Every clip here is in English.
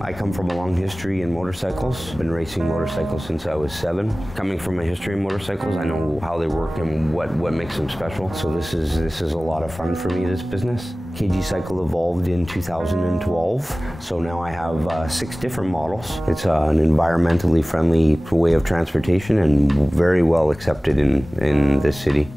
I come from a long history in motorcycles. I've been racing motorcycles since I was seven. Coming from a history in motorcycles, I know how they work and what, what makes them special. So this is this is a lot of fun for me, this business. Kgeez Cycle evolved in 2012, so now I have uh, six different models. It's uh, an environmentally friendly way of transportation and very well accepted in, in this city.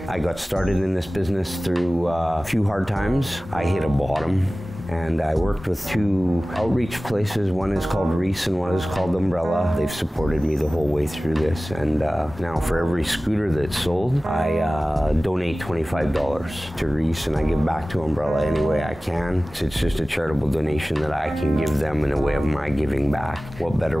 I got started in this business through uh, a few hard times. I hit a bottom and I worked with two outreach places. One is called Reese and one is called Umbrella. They've supported me the whole way through this, and uh, now for every scooter that's sold, I uh, donate $25 to Reese and I give back to Umbrella any way I can. So it's just a charitable donation that I can give them in a way of my giving back. What better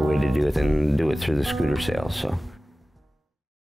way to do it than do it through the scooter sales? So.